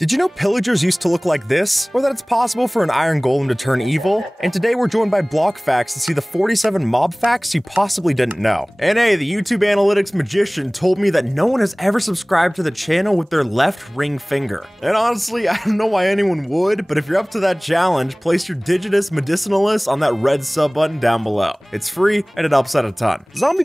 Did you know pillagers used to look like this? Or that it's possible for an iron golem to turn evil? And today we're joined by Block Facts to see the 47 mob facts you possibly didn't know. And hey, the YouTube analytics magician told me that no one has ever subscribed to the channel with their left ring finger. And honestly, I don't know why anyone would, but if you're up to that challenge, place your Digitus Medicinalis on that red sub button down below. It's free and it helps out a ton. Zombie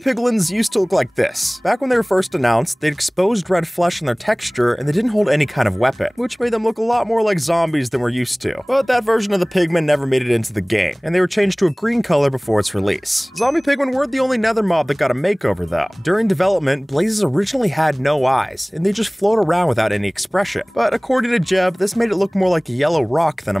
piglins used to look like this. Back when they were first announced, they'd exposed red flesh on their texture and they didn't hold any kind of weapon which made them look a lot more like zombies than we're used to. But that version of the pigmen never made it into the game, and they were changed to a green color before its release. Zombie pigmen weren't the only nether mob that got a makeover though. During development, blazes originally had no eyes, and they just float around without any expression. But according to Jeb, this made it look more like a yellow rock than a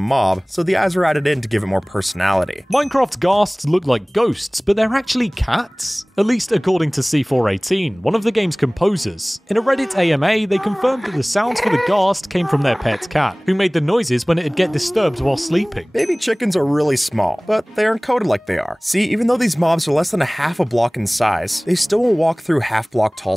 mob, so the eyes were added in to give it more personality. Minecraft's ghasts look like ghosts, but they're actually cats. At least according to C418, one of the game's composers. In a Reddit AMA, they confirmed that the sounds for the ghast came from from their pet cat, who made the noises when it'd get disturbed while sleeping. Baby chickens are really small, but they aren't coded like they are. See, even though these mobs are less than a half a block in size, they still will walk through half block tall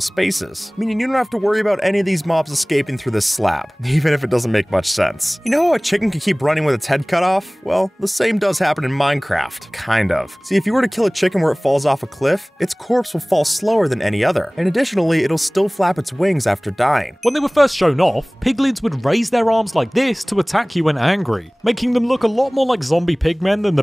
spaces, meaning you don't have to worry about any of these mobs escaping through this slab, even if it doesn't make much sense. You know how a chicken can keep running with its head cut off? Well, the same does happen in Minecraft, kind of. See, if you were to kill a chicken where it falls off a cliff, its corpse will fall slower than any other, and additionally, it'll still flap its wings after dying. When they were first shown off, piglins would raise their arms like this to attack you when angry, making them look a lot more like zombie pigmen than the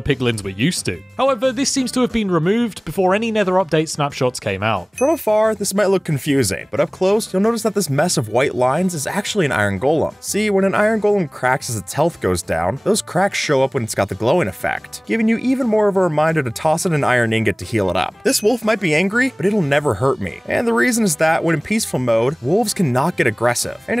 piglins we're used to. However, this seems to have been removed before any Nether update snapshots came out. From afar, this might look confusing, but up close, you'll notice that this mess of white lines is actually an iron golem. See, when an iron golem cracks as its health goes down, those cracks show up when it's got the glowing effect, giving you even more of a reminder to toss in an iron ingot to heal it up. This wolf might be angry, but it'll never hurt me. And the reason is that when in peaceful mode, wolves cannot get aggressive. And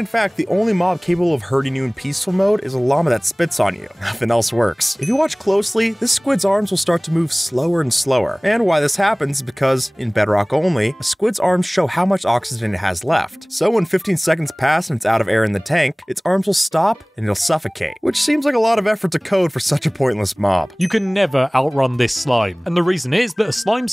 in fact, the only mob capable of hurting hurting you in peaceful mode is a llama that spits on you. Nothing else works. If you watch closely, this squid's arms will start to move slower and slower. And why this happens is because, in Bedrock only, a squid's arms show how much oxygen it has left. So when 15 seconds pass and it's out of air in the tank, its arms will stop and it'll suffocate, which seems like a lot of effort to code for such a pointless mob. You can never outrun this slime, and the reason is that a slime's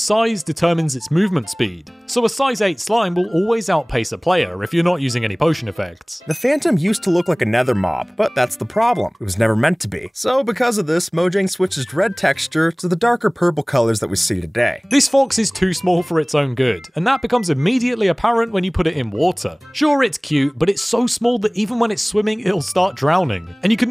size determines its movement speed. So a size 8 slime will always outpace a player if you're not using any potion effects. The Phantom used to look like a nether mob, but that's the problem. It was never meant to be. So because of this, Mojang switches red texture to the darker purple colors that we see today. This fox is too small for its own good, and that becomes immediately apparent when you put it in water. Sure, it's cute, but it's so small that even when it's swimming, it'll start drowning. And you can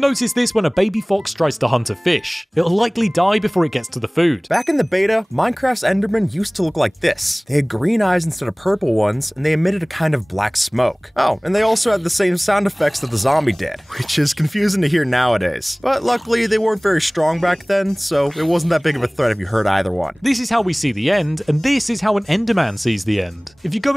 notice this when a baby fox tries to hunt a fish. It'll likely die before it gets to the food. Back in the beta, Minecraft's Enderman used to look like this. They had green eyes instead of purple ones, and they emitted a kind of black smoke. Oh, and they also had the same sound effects that the zombie did, which is confusing to hear nowadays. But luckily, they weren't very strong back then, so it wasn't that big of a threat if you heard either one. This is how we see the end, and this is how an Enderman sees the end. If you go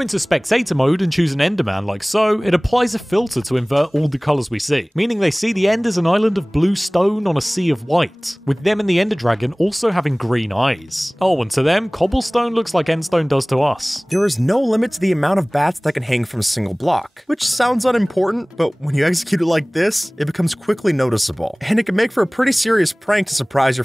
into spectator mode and choose an Enderman like so, it applies a filter to invert all the colours we see, meaning they see the end as an island of blue stone on a sea of white, with them and the Ender Dragon also having green eyes. Oh, and to them, cobblestone looks like endstone does to us. There is no limit to the amount of bats that can hang from a single block, which sounds unimportant, but when you execute it like this, it becomes quickly noticeable, and it can make for a pretty serious prank to surprise your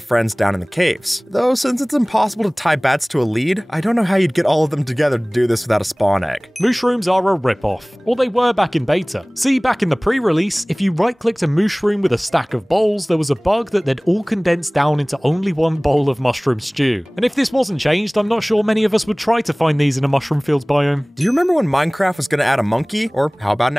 friends down in the caves. Though, since it's impossible to tie bats to a lead, I don't know how you'd get all of them together to do this without a spawn egg. Mushrooms are a ripoff, or they were back in beta. See, back in the pre-release, if you right-clicked a mushroom with a stack of bowls, there was a bug that they'd all condensed down into only one bowl of mushroom stew. And if this wasn't changed, I'm not sure many of us would try to find these in a mushroom fields biome. Do you remember when Minecraft was going to add a monkey? Or how about an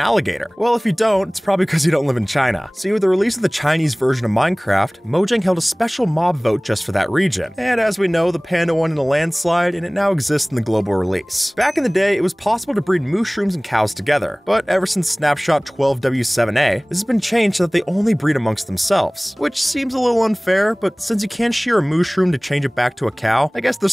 alligator? Well, if you don't, it's probably because you don't live in China. See, with the release of the Chinese version of Minecraft, Mojang held a special mob vote just for that region. And as we know, the panda won in a landslide, and it now exists in the global release. Back in the day, it was possible to breed mushrooms and cows together, but ever since Snapshot 12W7A, this has been changed so that they only breed amongst themselves, which seems a little unfair, but since you can't shear a mushroom to change it back to a cow, I guess there's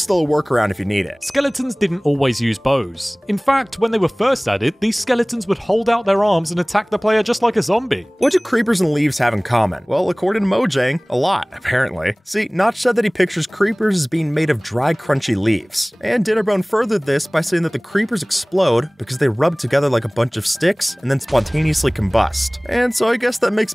still a workaround if you need it. Skeletons didn't always use bows. In fact, when they were first added, these skeletons would hold out their arms and attack the player just like a zombie. What do creepers and leaves have in common? Well, according to Mojang, a lot, apparently. See, Notch said that he pictures creepers as being made of dry, crunchy leaves. And Dinnerbone furthered this by saying that the creepers explode because they rub together like a bunch of sticks and then spontaneously combust. And so I guess that makes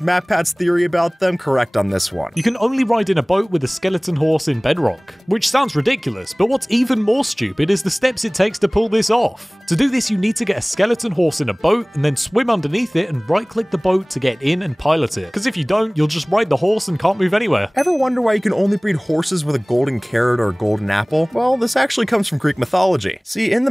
MatPat's theory about them correct on this one. You can only ride in a boat with a skeleton horse in Bedrock, which sounds ridiculous, but what's even more stupid is the steps it takes to pull this off. To do this, you need to get a skeleton horse in a boat and then swim underneath it and ride right click the boat to get in and pilot it. Because if you don't, you'll just ride the horse and can't move anywhere. Ever wonder why you can only breed horses with a golden carrot or a golden apple? Well, this actually comes from Greek mythology. See, in the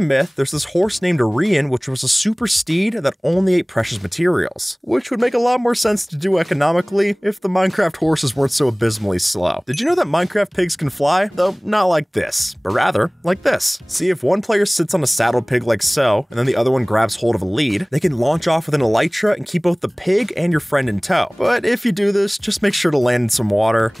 myth, there's this horse named Arion, which was a super steed that only ate precious materials, which would make a lot more sense to do economically if the Minecraft horses weren't so abysmally slow. Did you know that Minecraft pigs can fly? Though not like this, but rather like this. See, if one player sits on a saddled pig like so, and then the other one grabs hold of a lead, they can launch off with an elytra and keep both the pig and your friend in tow. But if you do this, just make sure to land in some water,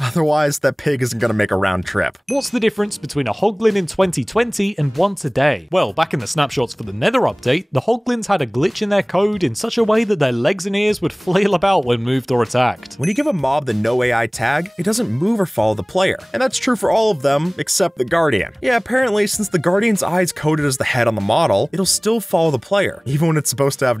otherwise that pig isn't gonna make a round trip. What's the difference between a Hoglin in 2020 and one today? Well, back in the snapshots for the Nether update, the Hoglins had a glitch in their code in such a way that their legs and ears would flail about when moved or attacked. When you give a mob the no AI tag, it doesn't move or follow the player. And that's true for all of them except the Guardian. Yeah, apparently, since the Guardian's eyes coded as the head on the model, it'll still follow the player, even when it's supposed to have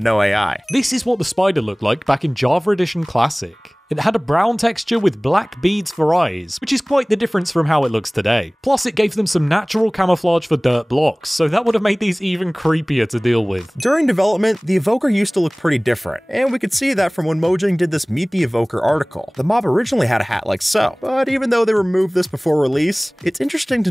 no AI. This is what the spider looked like back in Java Edition Classic. It had a brown texture with black beads for eyes, which is quite the difference from how it looks today. Plus, it gave them some natural camouflage for dirt blocks, so that would have made these even creepier to deal with. During development, the Evoker used to look pretty different, and we could see that from when Mojang did this Meet the Evoker article. The mob originally had a hat like so, but even though they removed this before release, it's interesting to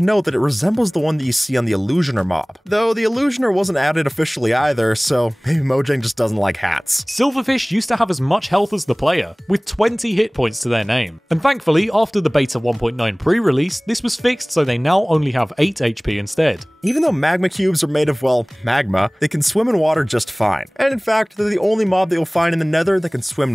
note that it resembles the one that you see on the Illusioner mob. Though the Illusioner wasn't added officially either, so maybe Mojang just doesn't like hats. Silverfish used to have as much health as the player, with 20 hit points to their name. And thankfully, after the beta 1.9 pre-release, this was fixed so they now only have 8 HP instead. Even though magma cubes are made of, well, magma, they can swim in water just fine. And in fact, they're the only mob that you'll find in the nether that can swim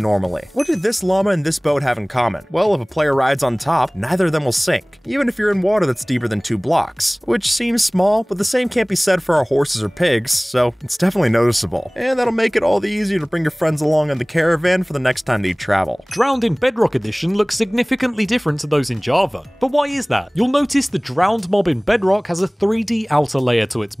normally. What do this llama and this boat have in common? Well, if a player rides on top, neither of them will sink, even if you're in water that's deeper than two blocks. Which seems small, but the same can't be said for our horses or pigs, so it's definitely noticeable. And that'll make it all the easier to bring your friends along in the caravan for the next time you travel. Drowned in Bedrock Edition looks significantly different to those in Java. But why is that? You'll notice the drowned mob in Bedrock has a 3D outer layer to its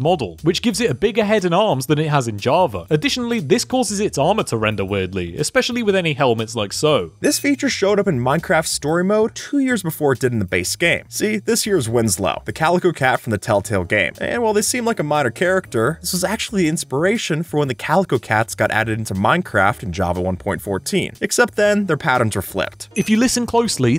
model, which gives it a bigger head and arms than it has in Java. Additionally, this causes its armor to render weirdly, especially with any helmets like so. This feature showed up in Minecraft Story Mode two years before it did in the base game. See, this here's Winslow, the calico cat from the Telltale game. And while they seem like a minor character, this was actually the inspiration for when the calico cats got added into Minecraft in Java 1.14. Except then, their patterns were flipped. If you listen closely,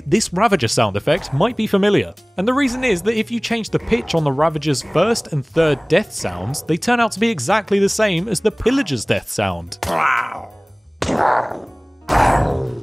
this Ravager sound effect might be familiar. And the reason is that if you change the pitch on the Ravager's first and third death sounds, they turn out to be exactly the same as the Pillager's death sound.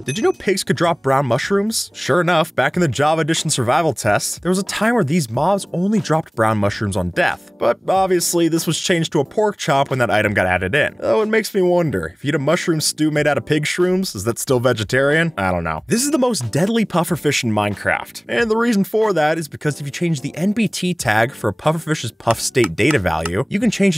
Did you know pigs could drop brown mushrooms? Sure enough, back in the Java Edition survival test, there was a time where these mobs only dropped brown mushrooms on death. But obviously, this was changed to a pork chop when that item got added in. Though it makes me wonder, if you eat a mushroom stew made out of pig shrooms, is that still vegetarian? I don't know. This is the most deadly pufferfish in Minecraft. And the reason for that is because if you change the NBT tag for a pufferfish's puff state data value, you can change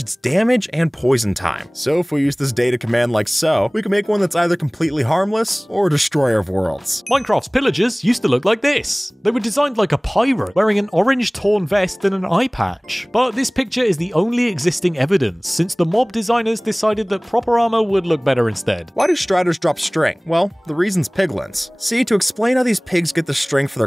its damage and poison time. So if we use this data command like so, we can make one that's either completely harmless or destroyer of worlds. Minecraft's pillagers used to look like this. They were designed like a pirate, wearing an orange torn vest and an eye patch. But this picture is the only existing evidence, since the mob designers decided that proper armor would look better instead. Why do striders drop string? Well, the reason's piglins. See, to explain how these pigs get the string for their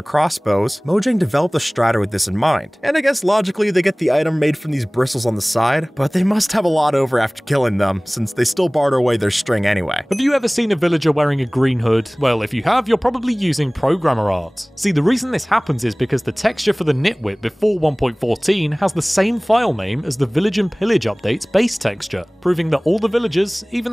crossbows, Mojang developed the strider with this in mind. And I guess logically they get the item made from these bristles on the side, but they must have a lot over after killing them, since they still barter away their string anyway. Have you ever seen a villager wearing a green hood? Well, if you have, you're probably using programmer art. See, the reason this happens is because the texture for the nitwit before 1.14 has the same file name as the Village and Pillage update's base texture, proving that all the villagers, even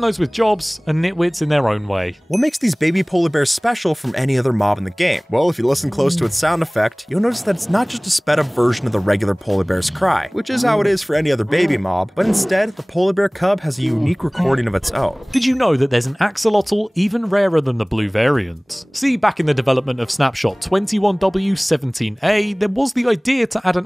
those with jobs, are nitwits in their own way. What makes these baby polar bears special from any other mob in the game? Well, if you listen close to its sound effect, you'll notice that it's not just a sped up version of the regular polar bear's cry, which is how it is for any other baby mob, but instead, the polar bear cub has a unique recording of its own. Did you know that there's an axolotl even rarer than the blue variant? See, back in the development of Snapshot 21W17A, there was the idea to add an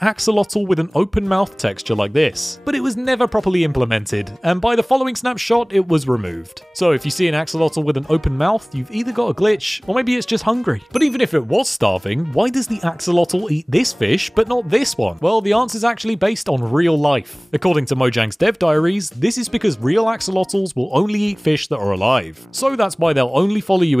axolotl with an open mouth texture like this, but it was never properly implemented, and by the following snapshot, it was removed. So if you see an axolotl with an open mouth, you've either got a glitch, or maybe it's just hungry. But even if it was starving, why does the axolotl eat this fish, but not this one? Well, the answer's actually based on real life. According to Mojang's dev diaries, this is because real axolotls will only eat fish that are alive. So that's why they'll only follow you you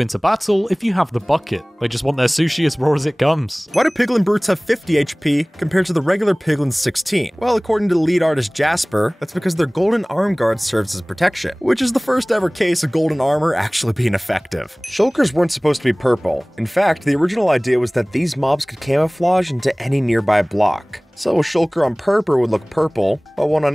into battle if you have the bucket. They just want their sushi as raw as it comes. Why do Piglin Brutes have 50 HP compared to the regular Piglin's 16? Well, according to lead artist Jasper, that's because their golden arm guard serves as protection, which is the first ever case of golden armor actually being effective. Shulkers weren't supposed to be purple. In fact, the original idea was that these mobs could camouflage into any nearby block. So a shulker on purple would look purple, while one on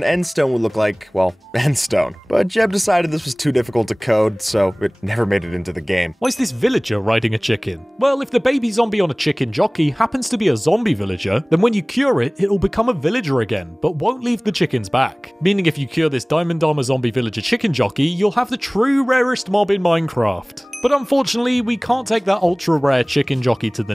endstone would look like, well, endstone. But Jeb decided this was too difficult to code, so it never made it into the game. Why is this villager riding a chicken? Well, if the baby zombie on a chicken jockey happens to be a zombie villager, then when you cure it, it'll become a villager again, but won't leave the chickens back. Meaning if you cure this Diamond Armor zombie villager chicken jockey, you'll have the true rarest mob in Minecraft. But unfortunately, we can't take that ultra rare chicken jockey to the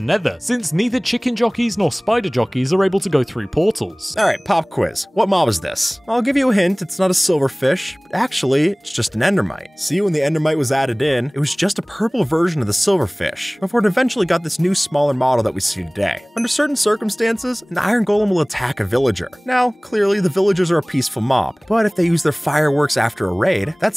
nether, since neither chicken jockeys nor spider jockeys are able to go through portals. Alright, pop quiz. What mob is this? I'll give you a hint, it's not a silverfish, but actually, it's just an endermite. See, when the endermite was added in, it was just a purple version of the silverfish, before it eventually got this new smaller model that we see today. Under certain circumstances, an iron golem will attack a villager. Now, clearly, the villagers are a peaceful mob, but if they use their fireworks after a raid, that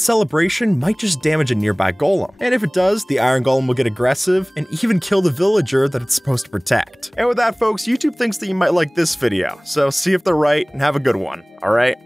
celebration might just damage a nearby golem. And if it does, the Iron Golem will get aggressive and even kill the villager that it's supposed to protect. And with that, folks, YouTube thinks that you might like this video, so see if they're right and have a good one, alright?